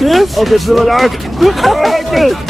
Oh, this? Okay, so like, I, like this.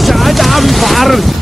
Scheiße, ab und fahren!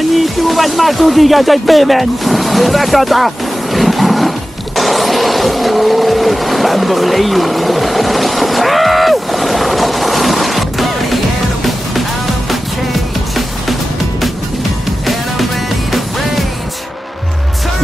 Du, was machst du die ganze Zeit filmen? Weg! Bamboleo.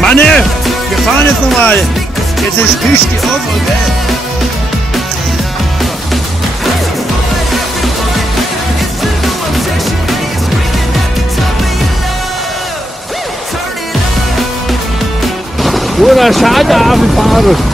Manne, wir fahren jetzt nochmal. Jetzt ist Pisch die auf, okay? Oder schade Abendfahrer.